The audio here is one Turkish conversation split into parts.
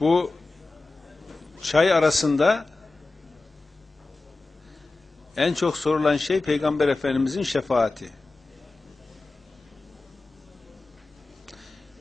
Bu çay arasında en çok sorulan şey Peygamber Efendimizin şefaati.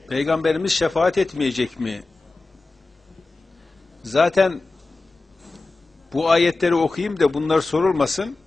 Peygamberimiz şefaat etmeyecek mi? Zaten bu ayetleri okuyayım da bunlar sorulmasın.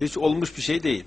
Hiç olmuş bir şey değil.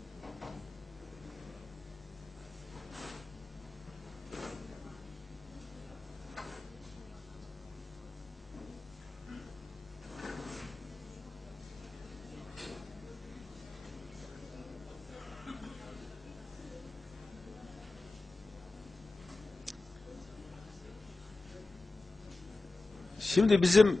Şimdi bizim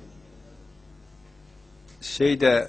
şeyde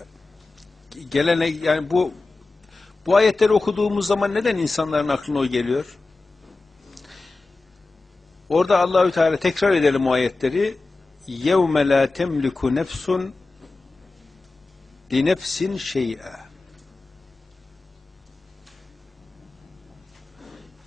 gelene yani bu bu ayetleri okuduğumuz zaman neden insanların aklına o geliyor? Orada Allahü Teala tekrar edelim o ayetleri. Yevme la temliku nefsun li nefsin şey'a.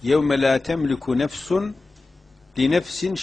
Yevme la temliku nefsun li nefsin.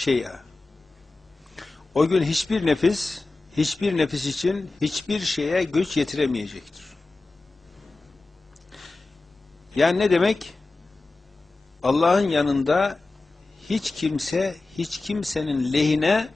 O gün hiçbir nefis, hiçbir nefis için hiçbir şeye güç yetiremeyecektir. Yani ne demek? Allah'ın yanında hiç kimse, hiç kimsenin lehine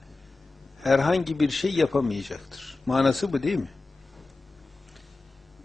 herhangi bir şey yapamayacaktır. Manası bu değil mi?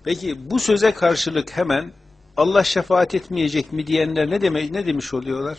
Peki bu söze karşılık hemen Allah şefaat etmeyecek mi diyenler ne demek ne demiş oluyorlar?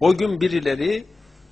O gün birileri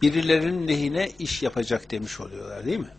birilerinin lehine iş yapacak demiş oluyorlar değil mi?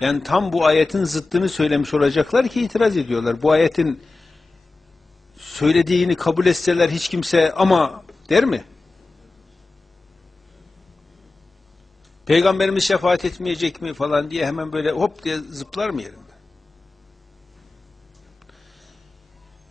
Yani tam bu ayetin zıttını söylemiş olacaklar ki itiraz ediyorlar. Bu ayetin söylediğini kabul etseler hiç kimse ama der mi? Peygamberimiz şefaat etmeyecek mi falan diye hemen böyle hop diye zıplar mı yerinde?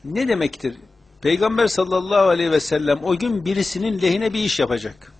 Ne demektir? Peygamber sallallahu aleyhi ve sellem o gün birisinin lehine bir iş yapacak.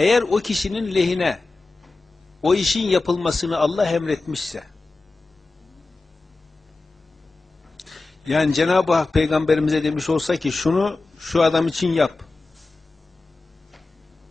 Eğer o kişinin lehine o işin yapılmasını Allah emretmişse yani Cenab-ı Hak peygamberimize demiş olsa ki şunu şu adam için yap.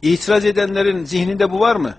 İtiraz edenlerin zihninde bu var mı?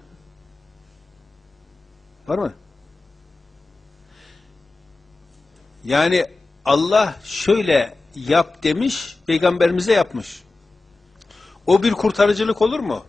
Var mı? Yani Allah şöyle yap demiş, peygamberimize yapmış. O bir kurtarıcılık olur mu?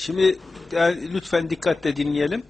Şimdi yani lütfen dikkatle dinleyelim.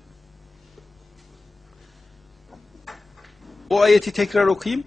O ayeti tekrar okuyayım.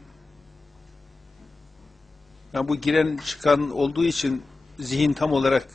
Yani bu giren çıkan olduğu için zihin tam olarak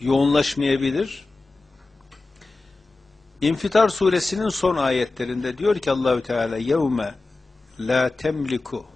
yoğunlaşmayabilir. İnfitar suresinin son ayetlerinde diyor ki Allahü Teala yevme la temliku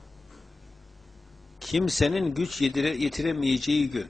kimsenin güç yetire, yetiremeyeceği gün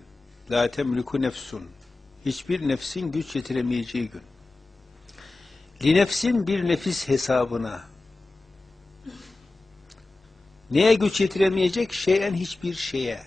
La temliku nefsun. Hiçbir nefsin güç yetiremeyeceği gün. Li nefsin bir nefis hesabına. Neye güç yetiremeyecek? Şeyen hiçbir şeye.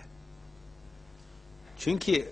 Çünkü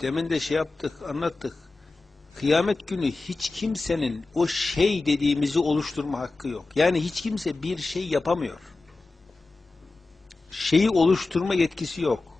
demin de şey yaptık, anlattık. Kıyamet günü hiç kimsenin o şey dediğimizi oluşturma hakkı yok. Yani hiç kimse bir şey yapamıyor. Şeyi oluşturma yetkisi yok.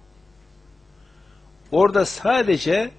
Orada sadece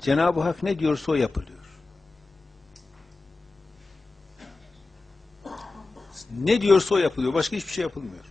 Cenab-ı Hak ne diyorsa o yapılıyor. Ne diyorsa o yapılıyor. Başka hiçbir şey yapılmıyor.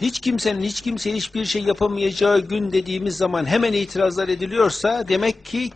Hiç kimsenin hiç kimse hiçbir şey yapamayacağı gün dediğimiz zaman hemen itirazlar ediliyorsa demek ki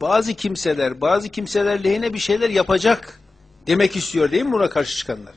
bazı kimseler, bazı kimseler lehine bir şeyler yapacak demek istiyor değil mi buna karşı çıkanlar?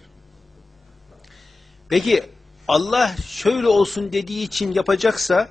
Peki Allah şöyle olsun dediği için yapacaksa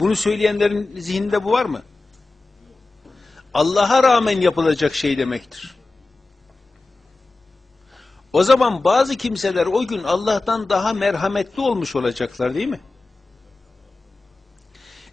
bunu söyleyenlerin zihninde bu var mı? Allah'a rağmen yapılacak şey demektir. O zaman bazı kimseler o gün Allah'tan daha merhametli olmuş olacaklar değil mi?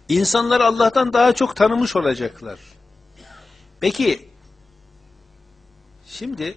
İnsanlar Allah'tan daha çok tanımış olacaklar. Peki, şimdi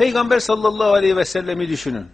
Peygamber sallallahu aleyhi ve sellemi düşünün.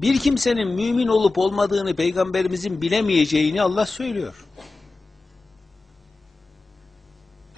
Bir kimsenin mümin olup olmadığını peygamberimizin bilemeyeceğini Allah söylüyor.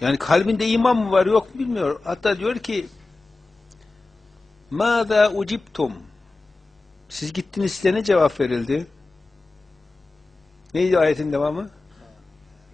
Yani kalbinde iman mı var yok mu bilmiyor. Hatta diyor ki ماذا uciptum Siz gittiniz size ne cevap verildi? Neydi ayetin devamı?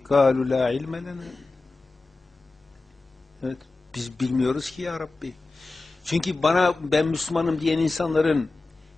قَالُوا لَا عِلْمَ لَنَا Evet, biz bilmiyoruz ki ya Rabbi. Çünkü bana ben Müslümanım diyen insanların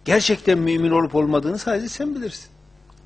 gerçekten mümin olup olmadığını sadece sen bilirsin.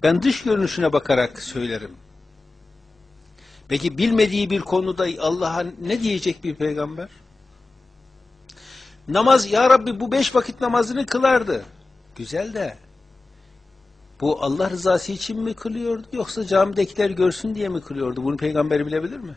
Ben dış görünüşüne bakarak söylerim. Peki bilmediği bir konuda Allah'a ne diyecek bir peygamber? Namaz, ya Rabbi bu beş vakit namazını kılardı. Güzel de, bu Allah rızası için mi kılıyordu yoksa camidekiler görsün diye mi kılıyordu? Bunu peygamber bilebilir mi?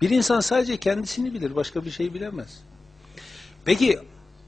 Bir insan sadece kendisini bilir, başka bir şey bilemez. Peki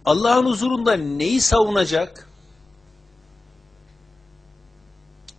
Allah'ın huzurunda neyi savunacak?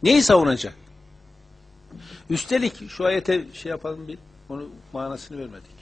Neyi savunacak? Üstelik şu ayete şey yapalım bir, onu manasını vermedik.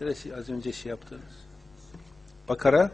Neresi az önce şey yaptınız? Bakara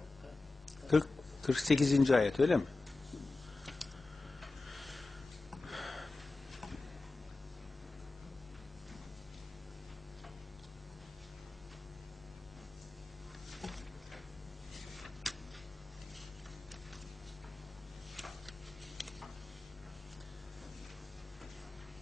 40, 48. ayet öyle mi?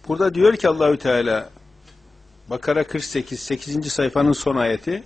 Burada diyor ki Allahü Teala Bakara 48 8. sayfanın son ayeti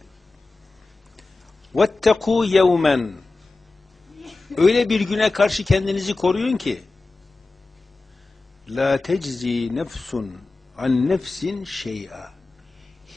وَاتَّقُوا يَوْمًا Öyle bir güne karşı kendinizi koruyun ki la teczi nefsun an nefsin şey'a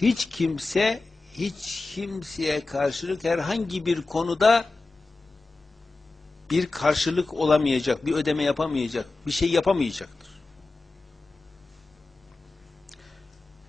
hiç kimse hiç kimseye karşılık herhangi bir konuda bir karşılık olamayacak, bir ödeme yapamayacak, bir şey yapamayacaktır.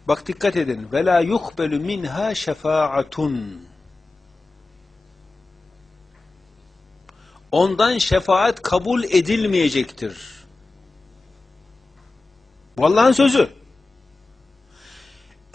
Bak dikkat edin. Ve la yukbelu minha şefaatun. Ondan şefaat kabul edilmeyecektir. Bu Allah'ın sözü.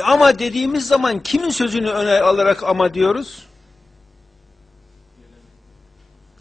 Ama dediğimiz zaman kimin sözünü öne alarak ama diyoruz?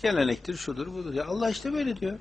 Gelenektir, şudur, budur. Ya Allah işte böyle diyor.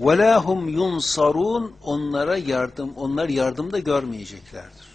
وَلَا هُمْ يُنْصَرُونَ Onlara yardım, onlar yardımda görmeyeceklerdir.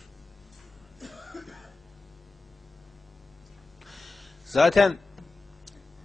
Zaten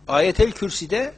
ayetel kürsüde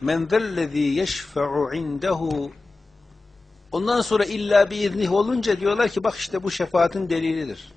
men zellezî yeşfe'u indehu ondan sonra illa bir iznih olunca diyorlar ki bak işte bu şefaatin delilidir.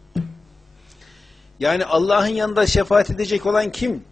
Yani Allah'ın yanında şefaat edecek olan kim?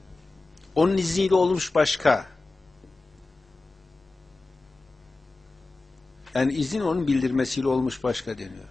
Onun izniyle olmuş başka. Yani izin onun bildirmesiyle olmuş başka deniyor.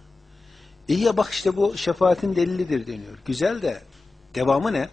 İyi ya bak işte bu şefaatin delilidir deniyor. Güzel de devamı ne?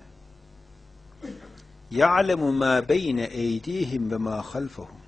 يَعْلَمُ مَا بَيْنَ اَيْد۪يهِمْ وَمَا خَلْفَهُمْ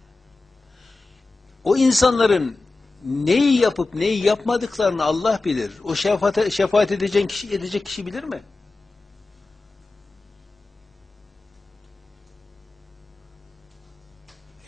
O insanların neyi yapıp neyi yapmadıklarını Allah bilir. O şefaat, şefaat edecek kişi, edecek kişi bilir mi?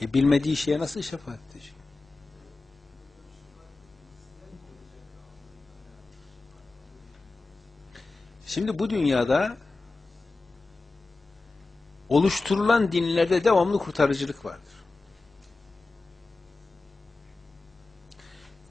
E bilmediği şeye nasıl şefaat edecek? Şimdi bu dünyada oluşturulan dinlerde devamlı kurtarıcılık vardır.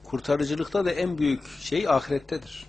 Kurtarıcılıkta da en büyük şey ahirettedir.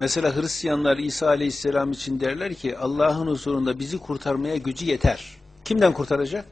Mesela Hristiyanlar İsa Aleyhisselam için derler ki Allah'ın huzurunda bizi kurtarmaya gücü yeter. Kimden kurtaracak?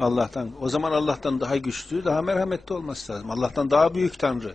Allah'tan. O zaman Allah'tan daha güçlü, daha merhametli olması lazım. Allah'tan daha büyük Tanrı.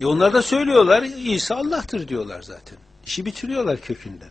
E onlar da söylüyorlar, İsa Allah'tır diyorlar zaten. İşi bitiriyorlar kökünden.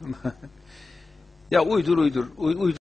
ya uydur uydur, uy, uydur.